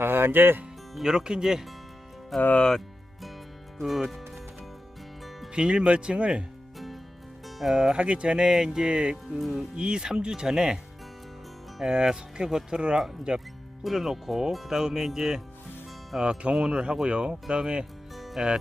아 이제 이렇게 이제 어 그 비닐 멀칭을 어, 하기 전에 이제 그 2, 3주 전에 에, 속해 겉으로 하- 이제 뿌려놓고 그 다음에 이제 어, 경운을 하고요. 그 다음에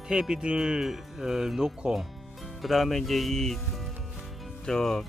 테이비들 어, 놓고 그 다음에 이제 이 저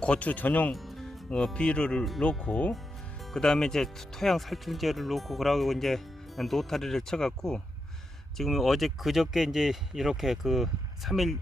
고추 전용 어, 비료를 놓고 그 다음에 이제 토양 살충제를 놓고 그러고 이제 노타리를 쳐갖고 지금 어제 그저께 이제 이렇게 그 3일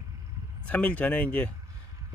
3일 전에 이제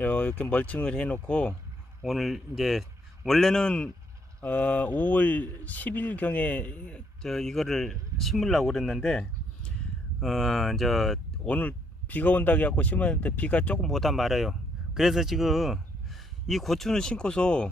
어, 이렇게 멀칭을 해놓고 오늘 이제 원래는 어, 5월 10일 경에 저 이거를 심으려고 그랬는데 어, 저 오늘 비가 온다고 해갖고 심었는데 비가 조금 오다 말아요. 그래서 지금 이 고추는 심고서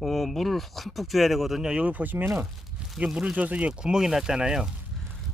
어, 물을 흠뻑 줘야 되거든요. 여기 보시면은 이게 물을 줘서 이게 구멍이 났잖아요.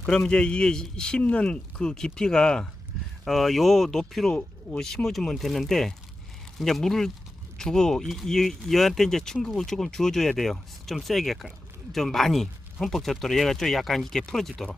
그럼 이제 이게 심는 그 깊이가 어, 요 높이로 심어주면 되는데 이제 물을 주고 이, 이 얘한테 이제 충격을 조금 주어줘야 돼요. 좀 세게 좀 많이 흠뻑 젖도록 얘가 좀 약간 이렇게 풀어지도록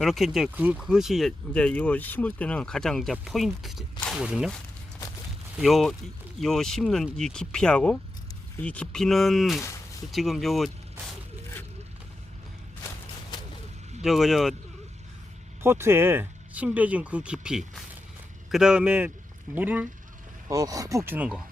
이렇게 이제 그 그것이 이제 이거 심을 때는 가장 이제 포인트거든요. 요, 요 심는 이 깊이하고 이 깊이는 지금 요 저거 저 포트에 심겨진 그 깊이. 그 다음에 물을 어, 흠뻑 주는 거.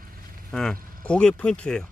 어, 그게 포인트예요.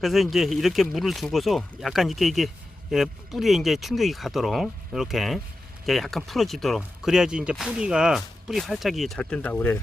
그래서 이제 이렇게 물을 주고서 약간 이렇게 이게 예, 뿌리에 이제 충격이 가도록 이렇게 이제 약간 풀어지도록. 그래야지 이제 뿌리가 뿌리 활착이 잘 된다고 그래요.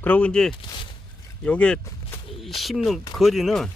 그리고 이제 요게 심는 거리는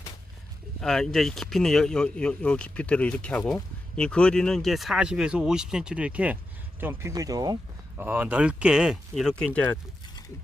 아 이제 이 깊이는 요, 요, 요, 요 깊이대로 이렇게 하고 이 거리는 이제 40에서 50cm로 이렇게 좀 비교적 어, 넓게 이렇게 이제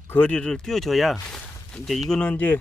거리를 띄워줘야 이제 이거는 이제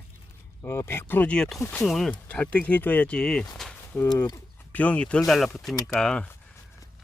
어, 100% 지게 통풍을 잘 되게 해줘야지 그 병이 덜 달라붙으니까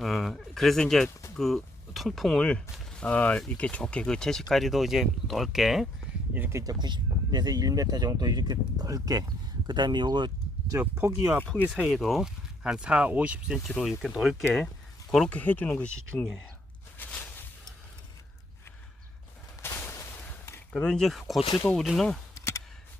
어, 그래서 이제 그 통풍을 어, 이렇게 좋게 그 제식가리도 이제 넓게 이렇게 이제 90에서 1m 정도 이렇게 넓게 그 다음에 요거 저 포기와 포기 사이에도 한 4, 50cm로 이렇게 넓게 그렇게 해주는 것이 중요해요. 그리고 이제 고추도 우리는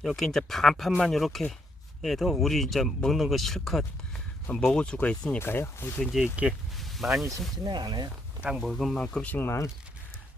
이렇게 이제 반판만 이렇게 해도 우리 이제 먹는 거 실컷 먹을 수가 있으니까요. 그래서 이제 이렇게 많이 심지는 않아요. 딱 먹은 만큼씩만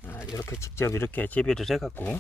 아, 이렇게 직접 이렇게 재배를 해갖고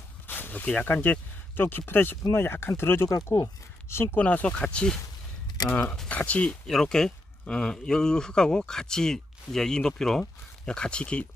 이렇게 약간 이제 좀 깊다 싶으면 약간 들어줘 갖고 심고 나서 같이 어 같이 이렇게 어 여기 흙하고 같이 이제 이 높이로 같이 이렇게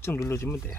좀 눌러주면 돼요.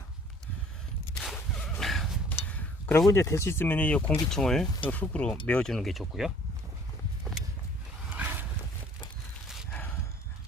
그리고 이제 될 수 있으면 이 공기층을 흙으로 메워주는 게 좋고요.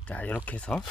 자 이렇게 해서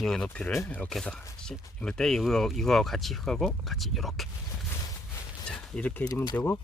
이 높이를 이렇게 해서 심을 때 이거 이거와 같이 흙하고 같이 이렇게. 자 이렇게 해주면 되고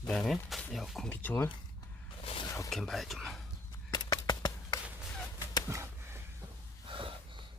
그 다음에 이 공기층을 이렇게 말해주면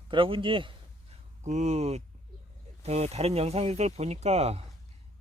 그리고 이제 그 어, 다른 영상들 보니까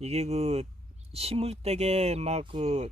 이게 그 심을 때게 막그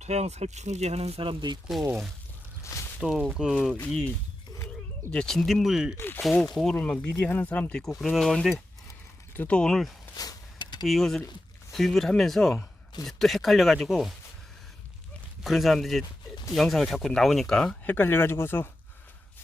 토양 살충제 하는 사람도 있고 또 그 이 이제 진딧물 그거 그거를 막 미리 하는 사람도 있고 그러다가 근데 또 오늘 이것을 구입을 하면서 이제 또 헷갈려 가지고 그런 사람들이 이제 영상을 자꾸 나오니까 헷갈려 가지고서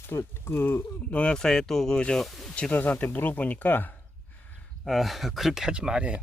또 그 농약사에 또 그 저 지도사한테 물어보니까 아 그렇게 하지 말아요.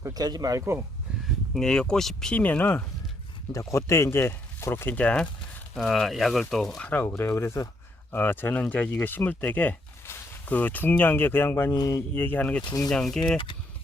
그렇게 하지 말고 네, 이거 꽃이 피면은 이제 그때 이제 그렇게 이제 어, 약을 또 하라고 그래요. 그래서 어, 저는 이제 이거 심을 때게 그게그 양반이 얘기하는 게게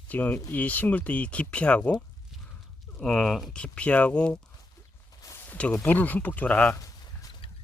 지금 이 심을 때 이 깊이하고 어 깊이하고 저거 물을 흠뻑 줘라.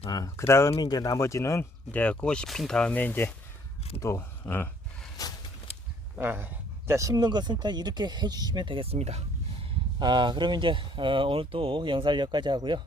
어, 그 다음에 이제 나머지는 이제 꽃이 핀 다음에 이제 또 어. 아, 자 심는 것은 다 이렇게 해주시면 되겠습니다. 아 그러면 이제 어, 오늘 또 영상 여기까지 하고요.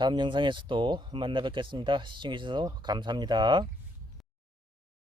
다음 영상에서 또 만나 뵙겠습니다. 시청해 주셔서 감사합니다.